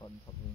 反正差不多